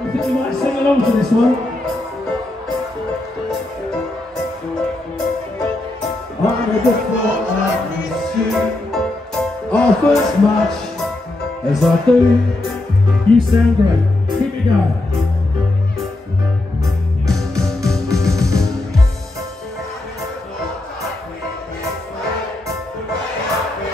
You think you might sing along to this one? On a different atmosphere Our first match As I do You sound great Keep it going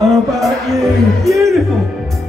about you. Beautiful.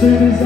Soon as I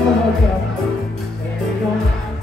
any night,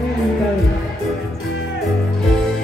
any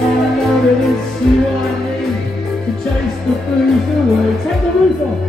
I know that it's you I need to chase the blues away. Take the roof off.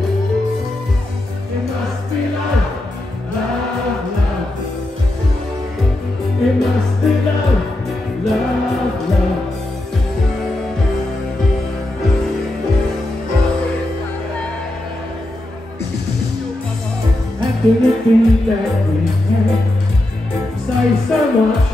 It must be love, love, love. It must be love, love, love. Anything that we can say so much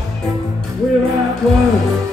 without words.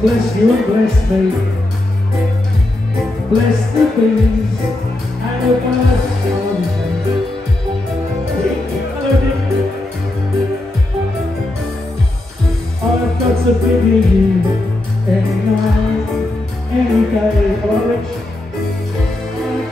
Bless you and bless me. Bless the bees and the birds. I've got to be you I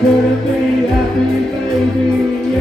couldn't be happy, baby.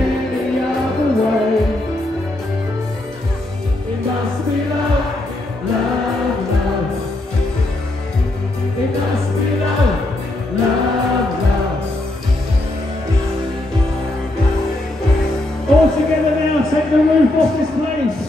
It must be love, love, love. It must be love, love, love. All together now, take the roof off this place.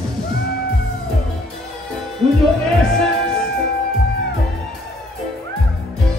With your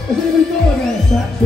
air sac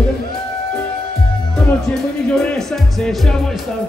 Come on, Jim, we need your air sax here. Show what it's done.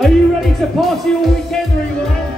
Are you ready to party all weekend, Rewind?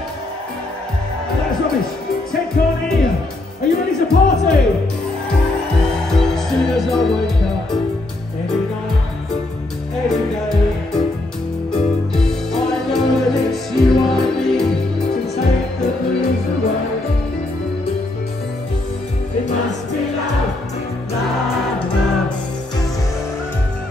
That's rubbish. Ted can't hear you. Are you ready to party? As soon as I wake up,